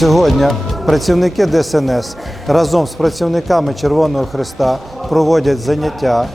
Сьогодні працівники ДСНС разом з працівниками Червоного Христа проводять заняття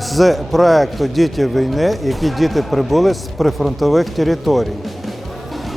з проекту Діти війни, які діти прибули з прифронтових територій.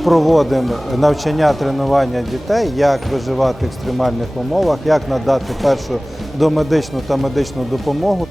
Проводимо навчання, тренування дітей, як виживати в екстремальних умовах, як надати першу домедичну та медичну допомогу.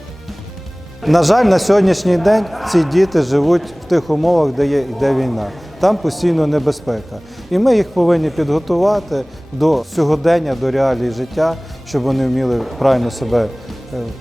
На жаль, на сьогоднішній день ці діти живуть в тих умовах, де є йде війна. Там постійно небезпека. І ми їх повинні підготувати до сьогодення, до реалій життя, щоб вони вміли правильно себе е,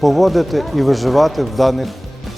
поводити і виживати в даних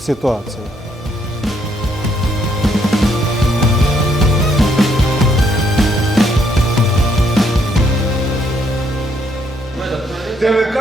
ситуаціях. ТВК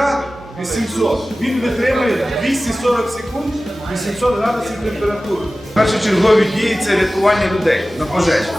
800. Він витримує 240 секунд 800 градусів температури. Першочергові дії це рятування людей на пожежі.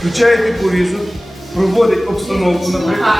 Включає тепловізор, проводить обстановку, наприклад,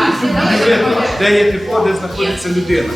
де є тепло, де знаходиться людина.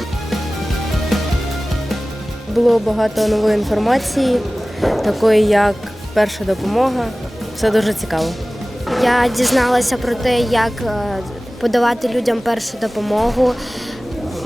Було багато нової інформації, такої як перша допомога. Все дуже цікаво. Я дізналася про те, як е, подавати людям першу допомогу.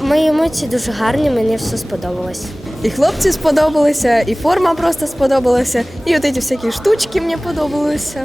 Мої емоції дуже гарні, мені все сподобалось. І хлопці сподобалися, і форма просто сподобалася, і от ці всякі штучки мені подобалися.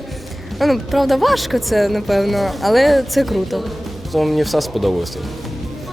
Ну, правда, важко це, напевно, але це круто. То мені все сподобалося.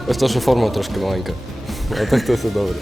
Ось то, що форма трошки маленька. А так то все добре.